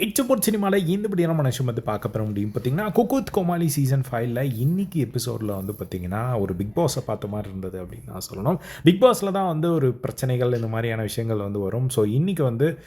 இச்சப்போர்ட் சினிமாவில் இந்தபடியான மனுஷன் வந்து பார்க்க பெற முடியும். பார்த்தீங்கன்னா குக்குத் கோமாளி சீசன் ஃபைவ்ல இன்னைக்கு எபிசோடில் வந்து பார்த்தீங்கன்னா ஒரு பிக் பாஸை பார்த்த மாதிரி இருந்தது அப்படின்னு நான் சொல்லணும். பிக் பாஸில் தான் வந்து ஒரு பிரச்சனைகள் இந்த மாதிரியான விஷயங்கள் வந்து வரும். ஸோ இன்றைக்கி வந்து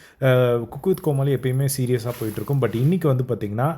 குக்குத் கோமாளி எப்பயுமே சீரியஸாக போயிட்டுருக்கும் பட் இன்றைக்கி வந்து பார்த்திங்கன்னா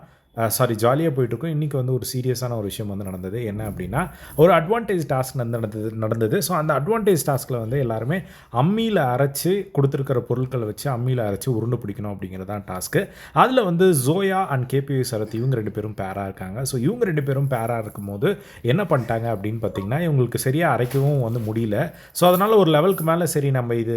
சாரி ஜாலியாக போயிட்டுருக்கோம். இன்றைக்கி வந்து ஒரு சீரியஸான ஒரு விஷயம் வந்து நடந்தது. என்ன அப்படின்னா ஒரு அட்வான்டேஜ் டாஸ்க் வந்து நடந்தது நடந்தது. ஸோ அந்த அட்வான்டேஜ் டாஸ்கில் வந்து எல்லாருமே அம்மியில் அரைச்சி கொடுத்துருக்கிற பொருட்களை வச்சு அம்மியில் அரைச்சி உருண்டு பிடிக்கணும் அப்படிங்கிறது தான் டாஸ்க்கு அதில் வந்து ஜோயா அண்ட் கேபிவி சரத் இவங்க ரெண்டு பேரும் பேராக இருக்காங்க. ஸோ இவங்க ரெண்டு பேரும் பேராக இருக்கும்போது என்ன பண்ணிட்டாங்க அப்படின்னு பார்த்தீங்கன்னா இவங்களுக்கு சரியாக அரைக்கவும் வந்து முடியல. ஸோ அதனால் ஒரு லெவலுக்கு மேலே சரி நம்ம இது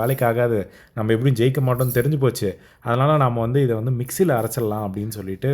வேலைக்கு ஆகாது. நம்ம எப்படியும் ஜெயிக்க மாட்டோம்னு தெரிஞ்சு போச்சு. அதனால் நம்ம வந்து இதை வந்து மிக்சியில் அரைச்சிடலாம் அப்படின்னு சொல்லிட்டு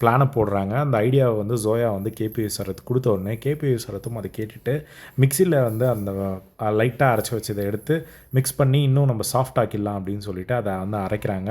பிளானை போடுறாங்க. அந்த ஐடியாவை வந்து ஜோயா வந்து கேபிஎஸ் சரத் கொடுத்த உடனே கேபிஎஸ் சரத்தும் அதை கேட்டுட்டு மிக்சியில் வந்து அந்த லைட்டாக அரைச்சி வச்சதை எடுத்து மிக்ஸ் பண்ணி இன்னும் நம்ம சாஃப்ட் ஆக்கிடலாம் அப்படின்னு சொல்லிட்டு அதை வந்து அரைக்கிறாங்க.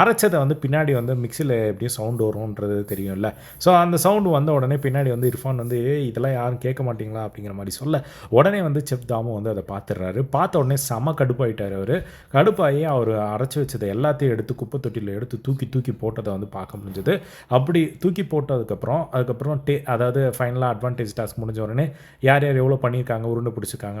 அரைச்சதை வந்து பின்னாடி வந்து மிக்சியில் எப்படியும் சவுண்டு வரும்ன்றது தெரியும்ல. ஸோ அந்த சவுண்டு வந்த உடனே பின்னாடி வந்து இரஃபான் வந்து இதெல்லாம் யாரும் கேட்க மாட்டிங்களா? அப்படிங்கிற மாதிரி சொல்ல உடனே வந்து செப் தாமு வந்து அதை பார்த்துடுறாரு பார்த்த உடனே செம கடுப்பாயிட்டார் அவர். கடுப்பாகி அவர் அரைச்சி வச்சதை எல்லாத்தையும் எடுத்து குப்பை தொட்டியில் எடுத்து தூக்கி தூக்கி போட்டதை வந்து பார்க்க முடிஞ்சது. அப்படி தூக்கி போட்டதுக்கப்புறம் அதுக்கப்புறம் டே அதாவது ஃபைனலாக அட்வான்டேஜ் டாஸ்க் முடிஞ்ச உடனே யார் யார் எவ்வளோ பண்ணியிருக்காங்க உருண்டு பிடிச்சிருக்காங்க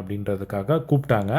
அப்படின்றது அப்படின்றதுக்காக கூப்பிட்டாங்க.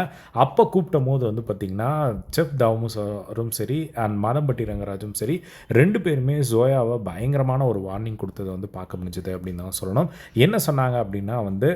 அப்போ கூப்பிட்ட போது வந்து பார்த்திங்கன்னா செஃப் தாவும் சாரும் சரி அண்ட் மாதம்பட்டி ரங்கராஜும் சரி ரெண்டு பேருமே ஜோயாவை பயங்கரமான ஒரு வார்னிங் கொடுத்ததை வந்து பார்க்க முடிஞ்சது அப்படின்னு தான் சொல்லணும். என்ன சொன்னாங்க அப்படின்னா வந்து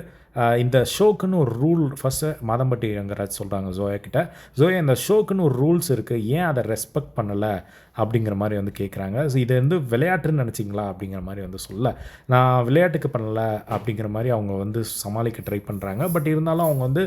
இந்த ஷோக்குன்னு ஒரு ரூல் ஃபஸ்ட்டு மாதம்பட்டி ரங்கராஜ் சொல்கிறாங்க ஜோயா கிட்ட. ஜோயா இந்த ஷோக்குன்னு ஒரு ரூல்ஸ் இருக்குது ஏன் அதை ரெஸ்பெக்ட் பண்ணலை அப்படிங்கிற மாதிரி வந்து கேட்குறாங்க ஸோ இதை வந்து விளையாட்டுன்னு நினச்சிங்களா அப்படிங்கிற மாதிரி வந்து சொல்ல. நான் விளையாட்டுக்கு பண்ணலை அப்படிங்கிற மாதிரி அவங்க வந்து சமாளிக்க ட்ரை பண்ணுறாங்க பட் இருந்தாலும் அவங்க வந்து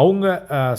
அவங்க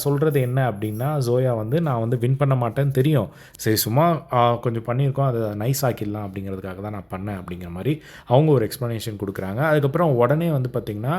சொல்கிறது என்ன அப்படின்னா ஜோயா வந்து நான் வந்து வின் பண்ண மாட்டேன்னு தெரியும். சரி சும்மா கொஞ்சம் பண்ணியிருக்கோம் அதை நைஸ் ஆக்கிடலாம் அப்படிங்கிறதுக்காக தான் நான் பண்ணேன் அப்படிங்கிற மாதிரி அவங்க ஒரு எக்ஸ்ப்ளனேஷன் கொடுக்குறாங்க. அதுக்கப்புறம் உடனே வந்து பார்த்திங்கன்னா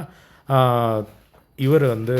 இவர் வந்து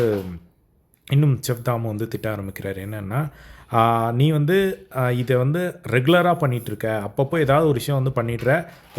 இன்னும் செஃப் தாமு வந்து திட்ட ஆரம்பிக்கிறார். என்னென்னா நீ வந்து இதை வந்து ரெகுலராக பண்ணிகிட்ருக்க அப்பப்போ ஏதாவது ஒரு விஷயம் வந்து பண்ணிடுற.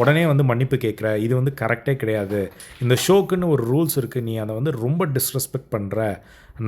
உடனே வந்து மன்னிப்பு கேட்குற. இது வந்து கரெக்டே கிடையாது. இந்த ஷோக்குன்னு ஒரு ரூல்ஸ் இருக்குது நீ அதை வந்து ரொம்ப டிஸ்ரெஸ்பெக்ட் பண்ணுற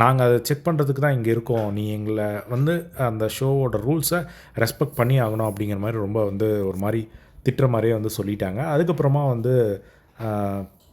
நாங்கள் அதை செக் பண்ணுறதுக்கு தான் இங்கே இருக்கோம். நீ எங்களை வந்து அந்த ஷோவோட ரூல்ஸை ரெஸ்பெக்ட் பண்ணி ஆகணும் அப்படிங்கிற மாதிரி ரொம்ப வந்து ஒரு மாதிரி திட்டுற மாதிரியே வந்து சொல்லிட்டாங்க. அதுக்கப்புறமா வந்து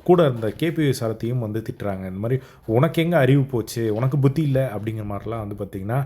கூட இருந்த கேபிஐ சரத்தையும் வந்து திட்டுறாங்க. இந்த மாதிரி உனக்கு எங்கே அறிவு போச்சு? உனக்கு புத்தி இல்லை? அப்படிங்கிற மாதிரிலாம் வந்து பார்த்திங்கன்னா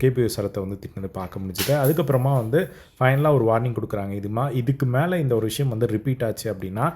கேபிஐ சரத்தை வந்து திட்டினது பார்க்க முடிஞ்சுது. அதுக்கப்புறமா வந்து ஃபைனலாக ஒரு வார்னிங் கொடுக்குறாங்க. இதுமா இதுக்கு மேலே இந்த ஒரு விஷயம் வந்து ரிப்பீட் ஆச்சு அப்படின்னா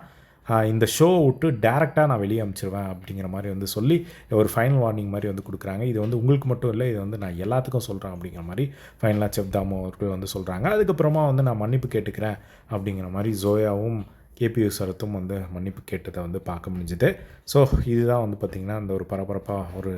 இந்த ஷோ விட்டு டேரெக்டாக நான் வெளியே அனுப்பிச்சிருவேன் அப்படிங்கிற மாதிரி வந்து சொல்லி ஒரு ஃபைனல் வார்னிங் மாதிரி வந்து கொடுக்குறாங்க. இது வந்து உங்களுக்கு மட்டும் இல்லை இது வந்து நான் எல்லாத்துக்கும் சொல்கிறேன் அப்படிங்கிற மாதிரி ஃபைனலாக செப்தாமோ அவர்கள் வந்து சொல்கிறாங்க அதுக்கப்புறமா வந்து நான் மன்னிப்பு கேட்டுக்கிறேன் அப்படிங்கிற மாதிரி ஜோயாவும் கேபியூ சரத்தும் வந்து மன்னிப்பு கேட்டதை வந்து பார்க்க முடிஞ்சுது. ஸோ இதுதான் வந்து பார்த்திங்கன்னா அந்த ஒரு பரபரப்பாக ஒரு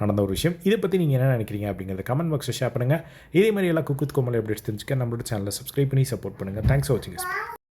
நடந்த ஒரு விஷயம். இதை பற்றி நீங்கள் என்ன நினைக்கிறீங்க அப்படிங்கிறத கமெண்ட் பாக்ஸில் ஷேர் பண்ணுங்கள் இதே மாதிரி எல்லாம் குக்குத் கோமல் எப்படி தெரிஞ்சுக்க நம்மளோட சேனலை சப்ஸ்கிரைப் பண்ணி சப்போர்ட் பண்ணுங்கள் தேங்க்ஸ் ஃபார் வாட்சிங்